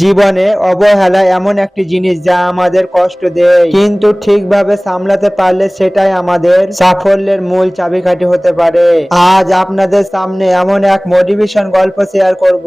জীবনে অবহেলা এমন একটি জিনিস যা আমাদের কষ্ট দেয়। কিন্তু ঠিকভাবে সামলাতে পারলে সেটাই আমাদের সাফল্যের মূল চাবিকাঠি হতে পারে। আজ আপনাদের সামনে এমন এক মোটিভেশন গল্প শেয়ার করব,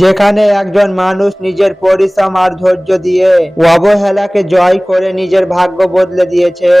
যেখানে একজন মানুষ নিজের পরিশ্রম আর ধৈর্য দিয়ে অবহেলাকে জয় করে নিজের ভাগ্য বদলে দিয়েছে।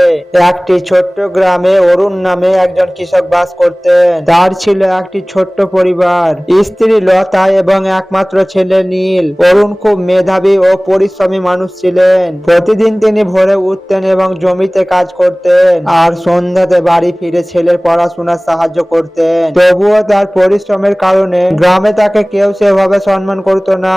একটি ছোট্ট গ্রামে অরুণ নামে একজন কৃষক বাস করতেন। তার ছিল একটি ছোট্ট পরিবার। স্ত্রী লতা এবং একমাত্র ছেলে নীল। অরুণ খুব মেধাবী ও পরিশ্রমী মানুষ ছিলেন। প্রতিদিন তিনি ভোরে উঠতেন এবং জমিতে কাজ করতেন আর সন্ধ্যাতে বাড়ি ফিরে ছেলের পড়াশোনার সাহায্য করতেন। তবুও তার পরিশ্রমের কারণে গ্রামে তাকে কেউ সেভাবে সম্মান করতো না।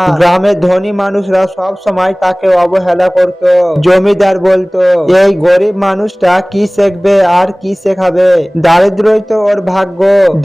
গ্রামের ধনী মানুষরা সব সময় তাকে অবহেলা করত। জমিদার বলতো, এই গরিব মানুষটা কি শিখবে আর কি শেখাবে? দারিদ্রই তো ওর ভাগ্য।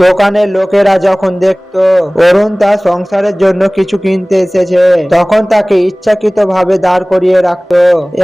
দোকানের লোকেরা যখন দেখতো, অরুণ তার সংসারের জন্য কিছু কিনতে এসেছে। তখন তাকে ইচ্ছাকৃত ভাবে দাঁড় করিয়ে রাখতো।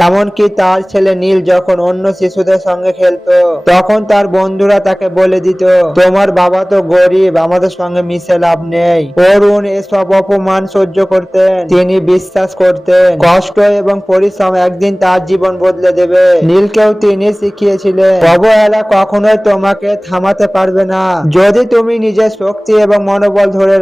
এমনকি তার ছেলে নীল যখন অন্য শিশুদের সঙ্গে খেলতো, তখন তার বন্ধুরা তাকে বলে দিত, তোমার বাবা তো গরিব, আমাদের সঙ্গে মিশে লাভ নেই। অরুণ এসব অপমান সহ্য করতেন। তিনি বিশ্বাস করতেন, কষ্ট এবং পরিশ্রম একদিন তার জীবন বদলে দেবে। নীলকেও তিনি শিখিয়েছিলেন অবহেলা কখনোই তোমাকে থামাতে পারবে না। যদি তুমি নিজের শক্তি এবং মনোবল ধরে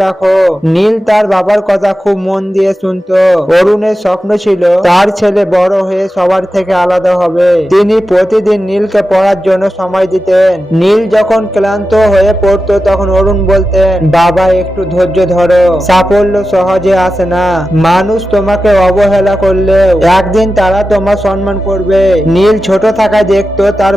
রাখো, নীল তার বাবার কথা খুব মন দিয়ে শুনতো। অরুণের স্বপ্ন ছিল, তার ছেলে বড় হয়ে সবার থেকে আলাদা হবে। তিনি প্রতিদিন নীলকে পড়ার জন্য সময় দিতেন। নীল যখন ক্লান্ত হয়ে পড়তো, তখন অরুণ বলতেন, বাবা, একটু ধৈর্য ধরো। সাফল্য সহজে আসে না। মানুষ তোমাকে অবহেলা করলেও একদিন তারা তোমার সম্মান করবে। নীল ছোট থাকায় দেখতো, তার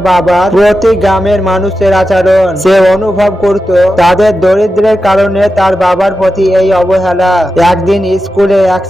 বাবা প্রতি গ্রামের মানুষের আচরণ সে অনুভব করত। তাদের দরিদ্রের কারণে তার বাবার প্রতি এই অবহেলা। একদিন স্কুলে এক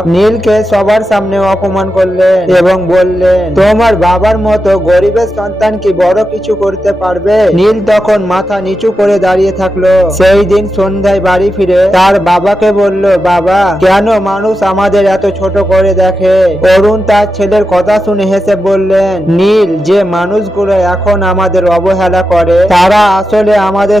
নীলকে সবার সামনে অপমান করলেন এবং বললেন, তোমার বাবার মতো গরিবের সন্তান কি বড় কিছু করতে পারবে? নীল তখন মাথা নিচু করে দাঁড়িয়ে থাকল। সেই দিন সন্ধ্যায় বাড়ি ফিরে তার বাবাকে বলল, বাবা, কেন মানুষ আমাদের এত ছোট করে দেখে? অরুণ তার ছেলের কথা শুনে হেসে বললেন, নীল, যে মানুষগুলো এখন আমাদের অবহেলা করে, তারা আসলে আমাদের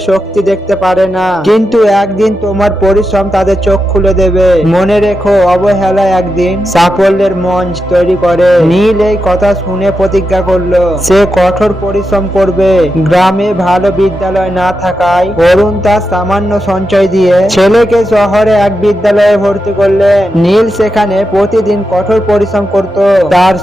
শক্তি দেখতে পারে না। কিন্তু একদিন তোমার পরিশ্রম তাদের চোখ খুলে দেবে। মনে রেখো অবহেলা একদিন সাফল্যের মঞ্চ তৈরি করে নীল এই কথা শুনে প্রতিজ্ঞা করল। সে কঠোর পরিশ্রম করবে। গ্রামে ভালো বিদ্যালয় না থাকায় অরুণ তার সামান্য সঞ্চয় দিয়ে ছেলেকে শহরে এক বিদ্যালয়ে ভর্তি করলেন। নীল সেখানে প্রতিদিন কঠোর পরিশ্রম করত। তার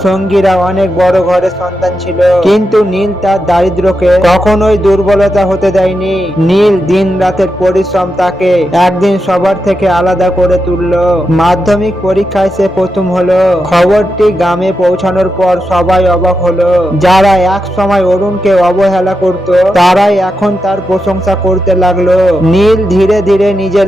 সঙ্গীরা অনেক বড় ঘরের সন্তান ছিল। কিন্তু নীল তার দারিদ্রকে কখনোই দুর্বলতা হতে দেয়নি। নীল দিন রাতের পরিশ্রম তাকে একদিন সবার থেকে আলাদা করে তুললো। মাধ্যমিক পরীক্ষায় সে প্রথম হলো। খবরটি গ্রামে পৌঁছানোর পর সবাই অবাক হলো। যারা এক সময় অরুণকে অবহেলা করত, তারাই এখন তার প্রশংসা করতে লাগল। নীল ধীরে ধীরে নিজের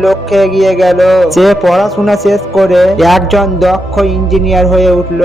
লক্ষ্যে এগিয়ে গেল। সে পড়াশোনা শেষ করে একজন দক্ষ ইঞ্জিনিয়ার হয়ে উঠল।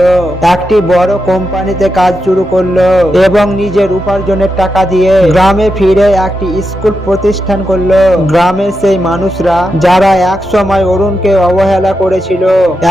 একটি বড় কোম্পানিতে কাজ শুরু করল এবং নিজের উপার্জনের টাকা দিয়ে গ্রামে ফিরে একটি স্কুল প্রতিষ্ঠান করল। গ্রামের সেই মানুষরা, যারা এক সময় অরুণকে অবহেলা করেছিল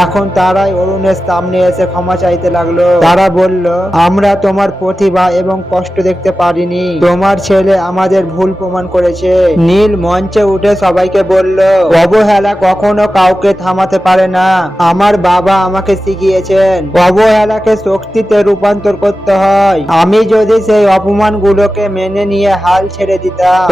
এখন তারাই অরুণের সামনে এসে ক্ষমা চাইতে লাগল। তারা বলল, আমরা তোমার প্রতিভা এবং কষ্ট দেখতে পারিনি। তোমার ছেলে আমাদের ভুল প্রমাণ করেছে। নীল মঞ্চে উঠে সবাইকে বলল, অবহেলা কখনো কাউকে থামাতে পারে না। আমার বাবা আমাকে শিখিয়েছেন, অবহেলাকে শক্তিতে রূপান্তর করতে হয়। আমি যদি সেই অপমানগুলোকে মেনে নিয়ে হাল ছেড়ে দিতাম,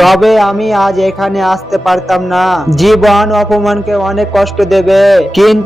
তবে আমি আজ এখানে আসতে পারতাম না। জীবন অপমানকে অনেক কষ্ট দেবে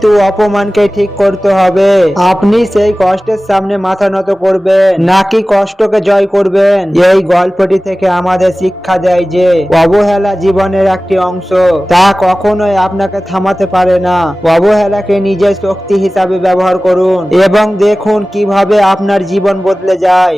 কিন্তু অপমানকে ঠিক করতে হবে। আপনি সেই কষ্টের সামনে মাথা নত করবেন, নাকি কষ্টকে জয় করবেন? এই গল্পটি থেকে আমাদের শিক্ষা দেয় যে, অবহেলা জীবনের একটি অংশ। তা কখনোই আপনাকে থামাতে পারে না। অবহেলাকে নিজের শক্তি হিসাবে ব্যবহার করুন এবং দেখুন কীভাবে আপনার জীবন বদলে যায়।